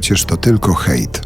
przecież to tylko hejt.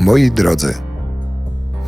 Moi drodzy,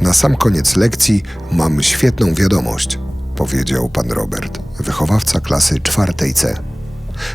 na sam koniec lekcji mam świetną wiadomość, powiedział pan Robert, wychowawca klasy czwartej C.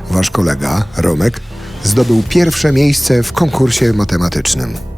Wasz kolega, Romek, zdobył pierwsze miejsce w konkursie matematycznym.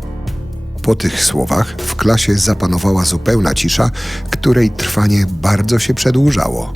Po tych słowach w klasie zapanowała zupełna cisza, której trwanie bardzo się przedłużało.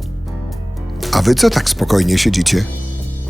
A wy co tak spokojnie siedzicie?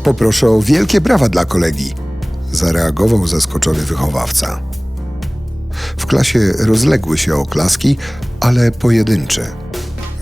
Poproszę o wielkie brawa dla kolegi, zareagował zaskoczony wychowawca. W klasie rozległy się oklaski, ale pojedyncze.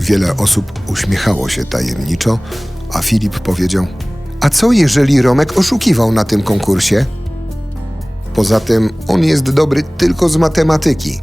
Wiele osób uśmiechało się tajemniczo, a Filip powiedział: A co jeżeli Romek oszukiwał na tym konkursie? Poza tym on jest dobry tylko z matematyki.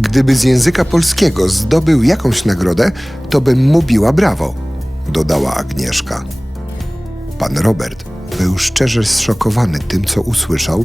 Gdyby z języka polskiego zdobył jakąś nagrodę, to bym mu biła brawo, dodała Agnieszka. Pan Robert był szczerze zszokowany tym, co usłyszał,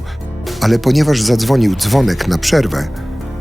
ale ponieważ zadzwonił dzwonek na przerwę,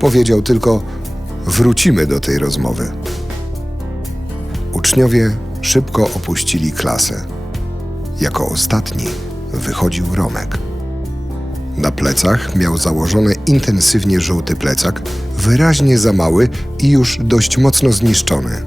powiedział tylko: Wrócimy do tej rozmowy. Uczniowie szybko opuścili klasę. Jako ostatni wychodził Romek. Na plecach miał założony intensywnie żółty plecak, wyraźnie za mały i już dość mocno zniszczony.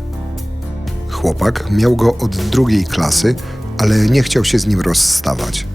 Chłopak miał go od drugiej klasy, ale nie chciał się z nim rozstawać.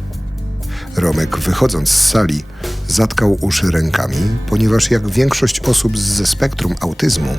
Romek, wychodząc z sali, zatkał uszy rękami, ponieważ jak większość osób ze spektrum autyzmu,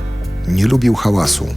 nie lubił hałasu.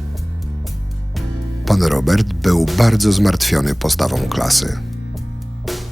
Pan Robert był bardzo zmartwiony postawą klasy.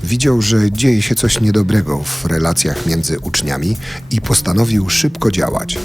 Widział, że dzieje się coś niedobrego w relacjach między uczniami i postanowił szybko działać.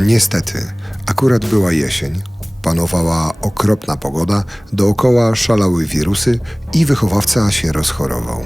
Niestety, akurat była jesień, panowała okropna pogoda, dookoła szalały wirusy i wychowawca się rozchorował.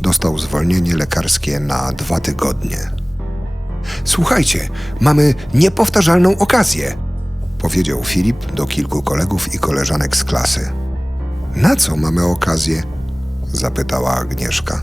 Dostał zwolnienie lekarskie na dwa tygodnie. Słuchajcie, mamy niepowtarzalną okazję, powiedział Filip do kilku kolegów i koleżanek z klasy. Na co mamy okazję? Zapytała Agnieszka.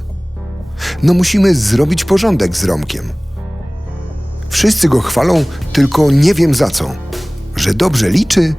No musimy zrobić porządek z Romkiem. Wszyscy go chwalą, tylko nie wiem za co. Że dobrze liczy?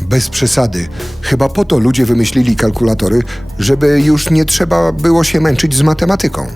Bez przesady. Chyba po to ludzie wymyślili kalkulatory, żeby już nie trzeba było się męczyć z matematyką.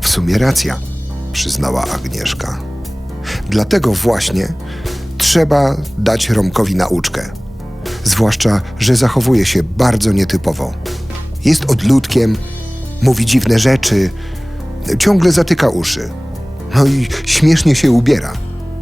W sumie racja, przyznała Agnieszka. Dlatego właśnie trzeba dać Romkowi nauczkę. Zwłaszcza, że zachowuje się bardzo nietypowo. Jest odludkiem, mówi dziwne rzeczy, ciągle zatyka uszy. No i śmiesznie się ubiera,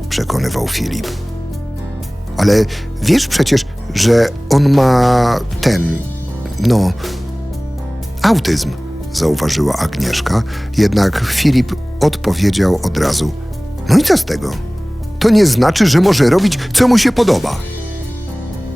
przekonywał Filip. Ale wiesz przecież, że on ma ten, no, autyzm, zauważyła Agnieszka, jednak Filip odpowiedział od razu: No i co z tego? To nie znaczy, że może robić, co mu się podoba.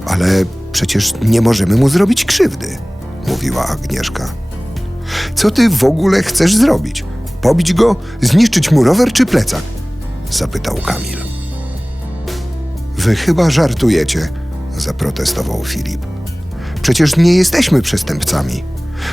Ale przecież nie możemy mu zrobić krzywdy, mówiła Agnieszka. Co ty w ogóle chcesz zrobić? Pobić go, zniszczyć mu rower czy plecak? zapytał Kamil. Wy chyba żartujecie, zaprotestował Filip. Przecież nie jesteśmy przestępcami.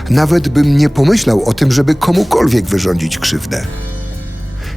Nawet bym nie pomyślał o tym, żeby komukolwiek wyrządzić krzywdę.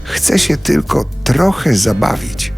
Chcę się tylko trochę zabawić.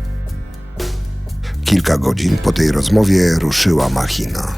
Kilka godzin po tej rozmowie ruszyła machina.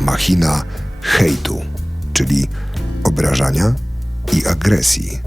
Machina hejtu, czyli obrażania i agresji.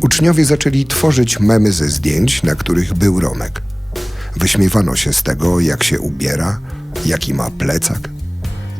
Uczniowie zaczęli tworzyć memy ze zdjęć, na których był Romek. Wyśmiewano się z tego, jak się ubiera, jaki ma plecak.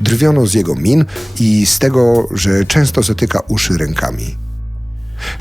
Drwiono z jego min i z tego, że często zatyka uszy rękami.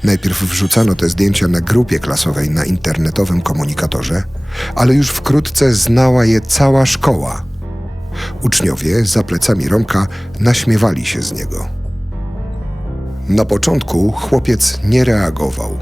Najpierw wrzucano te zdjęcia na grupie klasowej na internetowym komunikatorze, ale już wkrótce znała je cała szkoła. Uczniowie za plecami Romka naśmiewali się z niego. Na początku chłopiec nie reagował.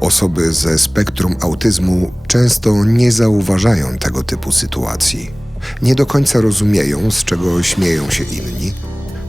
Osoby ze spektrum autyzmu często nie zauważają tego typu sytuacji. Nie do końca rozumieją, z czego śmieją się inni.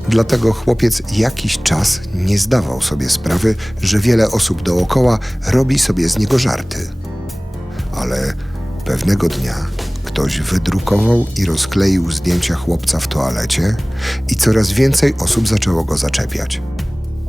Dlatego chłopiec jakiś czas nie zdawał sobie sprawy, że wiele osób dookoła robi sobie z niego żarty. Ale pewnego dnia ktoś wydrukował i rozkleił zdjęcia chłopca w toalecie i coraz więcej osób zaczęło go zaczepiać.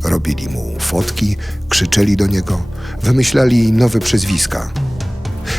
Robili mu fotki, krzyczeli do niego, wymyślali nowe przezwiska.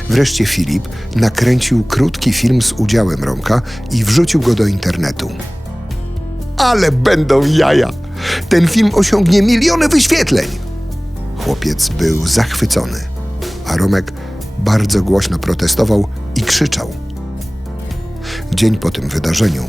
Wreszcie Filip nakręcił krótki film z udziałem Romka i wrzucił go do internetu. Ale będą jaja! Ten film osiągnie miliony wyświetleń! Chłopiec był zachwycony, a Romek bardzo głośno protestował i krzyczał. Dzień po tym wydarzeniu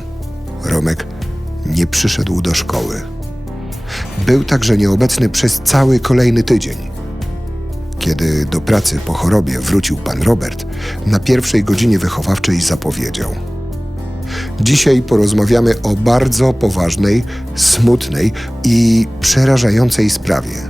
Romek nie przyszedł do szkoły. Był także nieobecny przez cały kolejny tydzień. Kiedy do pracy po chorobie wrócił pan Robert, na pierwszej godzinie wychowawczej zapowiedział. Dzisiaj porozmawiamy o bardzo poważnej, smutnej i przerażającej sprawie.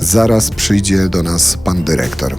Zaraz przyjdzie do nas pan dyrektor.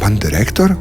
Pan dyrektor?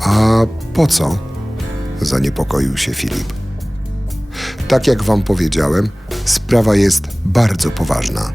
A po co? Zaniepokoił się Filip. Tak jak wam powiedziałem, sprawa jest bardzo poważna,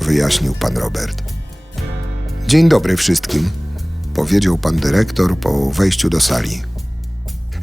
wyjaśnił pan Robert. Dzień dobry wszystkim, powiedział pan dyrektor po wejściu do sali.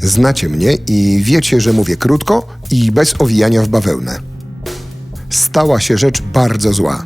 Znacie mnie i wiecie, że mówię krótko i bez owijania w bawełnę. Stała się rzecz bardzo zła.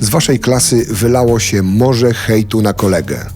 Z waszej klasy wylało się morze hejtu na kolegę.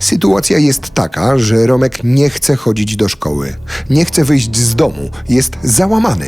Sytuacja jest taka, że Romek nie chce chodzić do szkoły, nie chce wyjść z domu, jest załamany.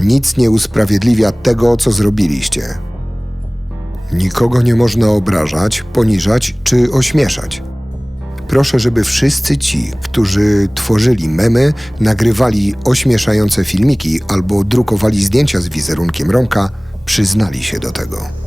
Nic nie usprawiedliwia tego, co zrobiliście. Nikogo nie można obrażać, poniżać czy ośmieszać. Proszę, żeby wszyscy ci, którzy tworzyli memy, nagrywali ośmieszające filmiki albo drukowali zdjęcia z wizerunkiem Romka, przyznali się do tego.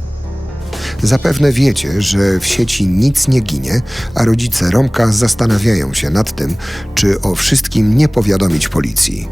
Zapewne wiecie, że w sieci nic nie ginie, a rodzice Romka zastanawiają się nad tym, czy o wszystkim nie powiadomić policji.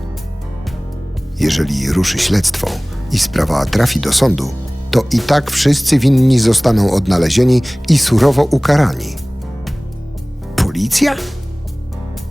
Jeżeli ruszy śledztwo i sprawa trafi do sądu, to i tak wszyscy winni zostaną odnalezieni i surowo ukarani. Policja?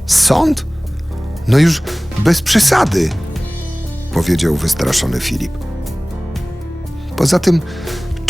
Sąd? No już bez przesady, powiedział wystraszony Filip. Poza tym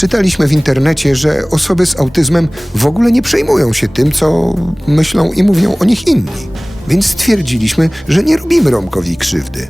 czytaliśmy w internecie, że osoby z autyzmem w ogóle nie przejmują się tym, co myślą i mówią o nich inni. Więc stwierdziliśmy, że nie robimy Romkowi krzywdy,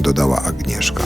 dodała Agnieszka.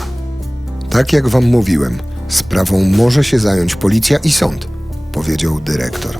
Tak jak wam mówiłem, sprawą może się zająć policja i sąd, powiedział dyrektor.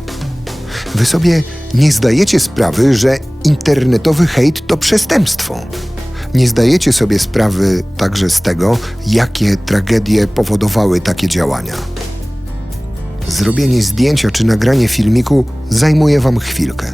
Wy sobie nie zdajecie sprawy, że internetowy hejt to przestępstwo. Nie zdajecie sobie sprawy także z tego, jakie tragedie powodowały takie działania. Zrobienie zdjęcia czy nagranie filmiku zajmuje wam chwilkę.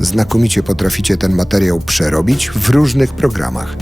Znakomicie potraficie ten materiał przerobić w różnych programach,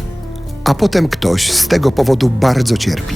a potem ktoś z tego powodu bardzo cierpi.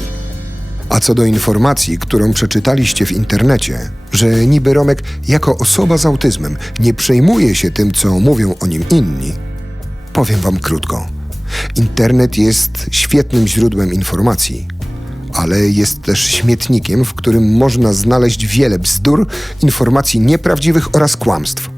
A co do informacji, którą przeczytaliście w internecie, że niby Romek jako osoba z autyzmem nie przejmuje się tym, co mówią o nim inni, powiem wam krótko. Internet jest świetnym źródłem informacji, ale jest też śmietnikiem, w którym można znaleźć wiele bzdur, informacji nieprawdziwych oraz kłamstw.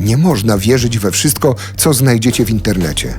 Nie można wierzyć we wszystko, co znajdziecie w internecie.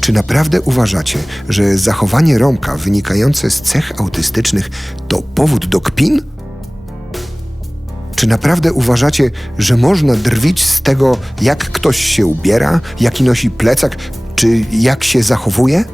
Czy naprawdę uważacie, że zachowanie Romka wynikające z cech autystycznych to powód do kpin? Czy naprawdę uważacie, że można drwić z tego, jak ktoś się ubiera, jaki nosi plecak, czy jak się zachowuje?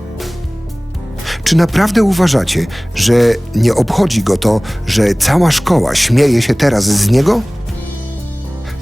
Czy naprawdę uważacie, że nie obchodzi go to, że cała szkoła śmieje się teraz z niego?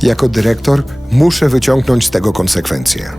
Jako dyrektor muszę wyciągnąć z tego konsekwencje.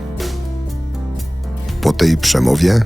Po tej przemowie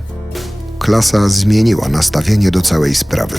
klasa zmieniła nastawienie do całej sprawy.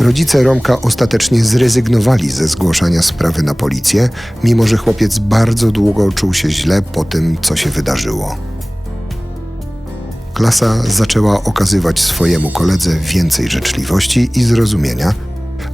Rodzice Romka ostatecznie zrezygnowali ze zgłaszania sprawy na policję, mimo że chłopiec bardzo długo czuł się źle po tym, co się wydarzyło. Klasa zaczęła okazywać swojemu koledze więcej życzliwości i zrozumienia,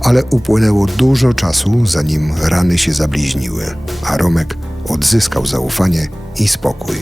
ale upłynęło dużo czasu, zanim rany się zabliźniły, a Romek odzyskał zaufanie i spokój.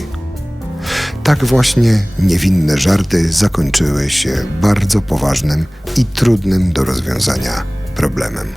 Tak właśnie niewinne żarty zakończyły się bardzo poważnym i trudnym do rozwiązania problemem.